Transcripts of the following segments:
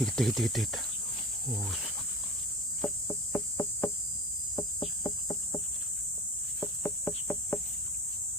여기 있다, 여기 있다. 오, 수박.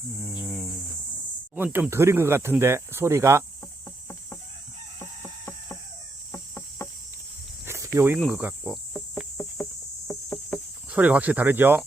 음, 이건 좀 덜인 것 같은데, 소리가. 요 익은 것 같고. 소리가 확실히 다르죠?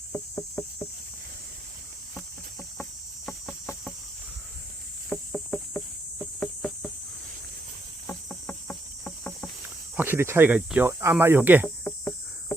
확실히 차이가 있죠. 아마 요게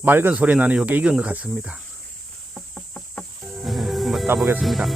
맑은 소리 나는 요게 익은 것 같습니다. 네, 한번 따보겠습니다.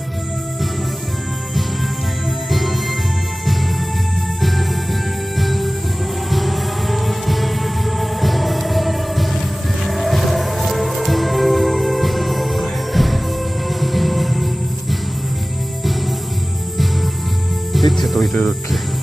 밑에도 이렇게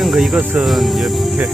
익은 거 이것은 이렇게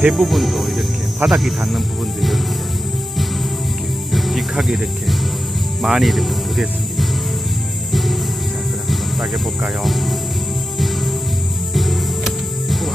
대부분도 이렇게 바닥이 닿는 부분도 이렇게 이렇게 묵직하게 이렇게 많이 이렇게 들었습니다. 자, 그럼 한번 따게 볼까요? 우와,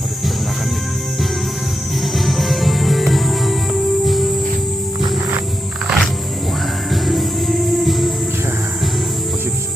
바로 쭉 나갑니다. 자, 보십시오.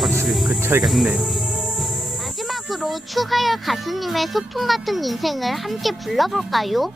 확실히 그 차이가 있네요. 마지막으로 추가열 가수님의 소풍 같은 인생을 함께 불러볼까요?